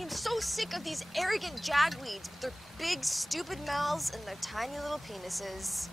I'm so sick of these arrogant jagweeds with their big, stupid mouths and their tiny little penises.